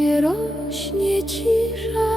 gdzie rośnie cisza,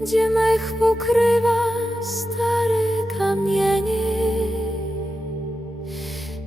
gdzie mech pokrywa stare kamienie.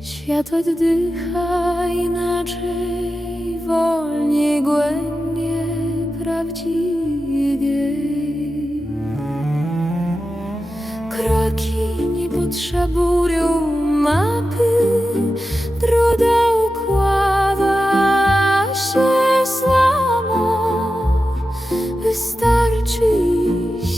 Świat oddycha inaczej, wolniej, głębiej, prawdziwie. Kroki nie potrzebują mapy,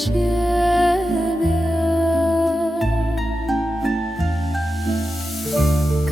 siebie.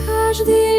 Każdy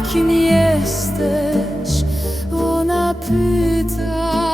kim jesteś, ona pyta,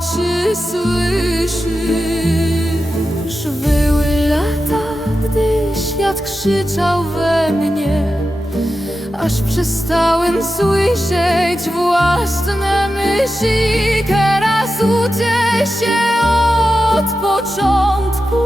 czy słyszysz. Były lata, gdy świat krzyczał we mnie, aż przestałem słyszeć własne myśli. Teraz uczę się od początku,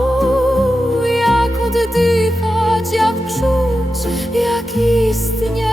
jak oddychać, jak czuć, jak istnieć.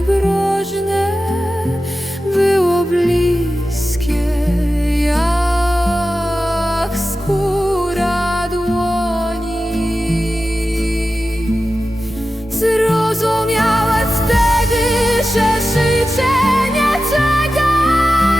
Groźne, było bliskie jak skóra dłoni. Zrozumiałem wtedy, że życie nie czeka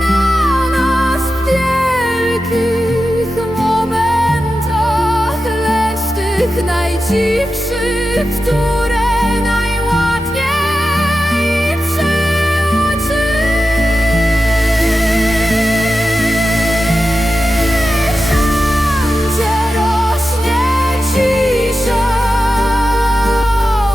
na nas w wielkich momentach, lecz tych najdziwszych, które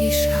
cisza.